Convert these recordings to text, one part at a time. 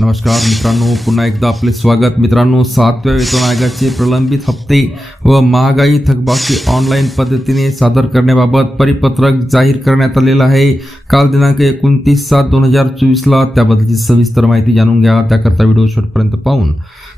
नमस्कार मित्रांनो पुन्हा एकदा आपले स्वागत. मित्रांनो सातव्या वेतन आयोगाचे प्रलंबित हप्ते व महागाई थकबाकी ऑनलाईन पद्धतीने सादर करण्याबाबत परिपत्रक जाहीर करण्यात आलेलं आहे. काल दिनांक एकोणतीस सात दोन हजार चोवीसला त्याबद्दलची सविस्तर माहिती जाणून घ्या. त्याकरता व्हिडिओ शेवटपर्यंत पाहून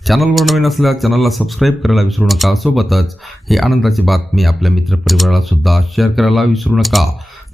चॅनलवर नवीन असल्यास चॅनलला सबस्क्राईब करायला विसरू नका. सोबतच ही आनंदाची बातमी आपल्या मित्रपरिवाराला सुद्धा शेअर करायला विसरू नका.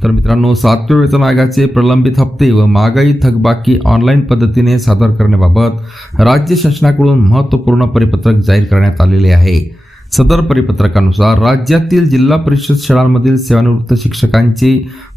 तर मित्रांनो सातव्या वेतन आयोगाचे प्रलंबित हप्ते व महागाई थकबाकी ऑनलाईन पद्धतीने सादर करण्याबाबत राज्य शासनाकडून महत्त्वपूर्ण परिपत्रक जाहीर करण्यात आलेले आहे. सदर परिपत्रकानुसार राज्यातील जिल्हा परिषद शाळांमधील सेवानिवृत्त शिक्षकांचे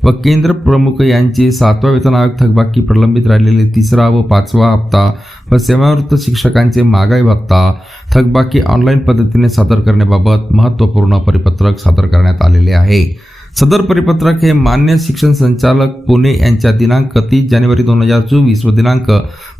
व केंद्र प्रमुख यांचे सातवा वेतन आयोग थकबाकी प्रलंबित राहिलेले तिसरा व पाचवा हप्ता व सेवानिवृत्त शिक्षकांचे महागाई भत्ता थकबाकी ऑनलाईन पद्धतीने सादर करण्याबाबत महत्त्वपूर्ण परिपत्रक सादर करण्यात आलेले आहे. सदर परिपत्रक हे मान्य शिक्षण संचालक पुणे यांच्या दिनांक तीस जानेवारी दोन हजार चोवीस व दिनांक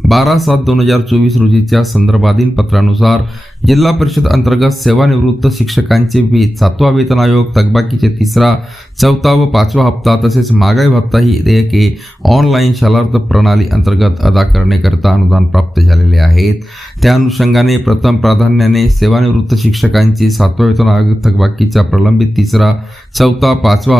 बारा सात दोन हजार चोवीस रोजीच्या संदर्भाधीन पत्रानुसार जिल्हा परिषद अंतर्गत सेवानिवृत्त शिक्षकांचे वेत सातवा वेतन आयोग थकबाकीचे तिसरा चौथा व पाचवा हप्ता तसेच महागाई भत्ता ही देयके ऑनलाईन शालार्थ प्रणाली अंतर्गत अदा करण्याकरिता अनुदान प्राप्त झालेले आहेत. त्या अनुषंगाने प्रथम प्राधान्याने सेवानिवृत्त शिक्षकांची सातवा वेतन आयोग थकबाकीचा प्रलंबित तिसरा चौथा पाचवा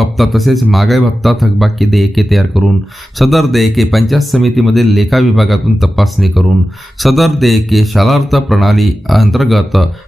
हप्ता तसेच महागाई भत्ता थकबाकी देयके तयार करून सदर देयके पंचायत समितीमधील लेखा विभागातून तपासणी करून सदर देयके शालार्थ प्रणाली अंतर्गत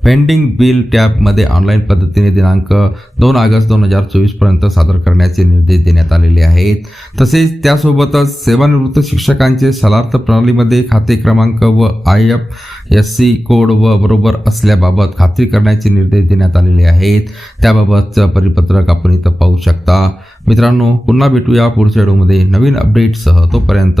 पेंडिंग बिल टॅबमध्ये ऑनलाईन पद्धतीने दिनांक दोन ऑगस्ट दोन हजार चोवीसपर्यंत सादर करण्याचे निर्देश देण्यात आलेले आहेत. तसेच त्यासोबतच सेवानिवृत्त शिक्षकांचे सलार्थ प्रणालीमध्ये खाते क्रमांक व I F S C code व बरोबर असल्याबाबत खात्री करण्याचे निर्देश देण्यात आलेले आहेत. त्याबाबतचं परिपत्रक आपण इथं पाहू शकता. मित्रांनो पुन्हा भेटूया पुढच्या व्हिडिओमध्ये. नवीन अपडेटसह तोपर्यंत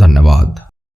धन्यवाद.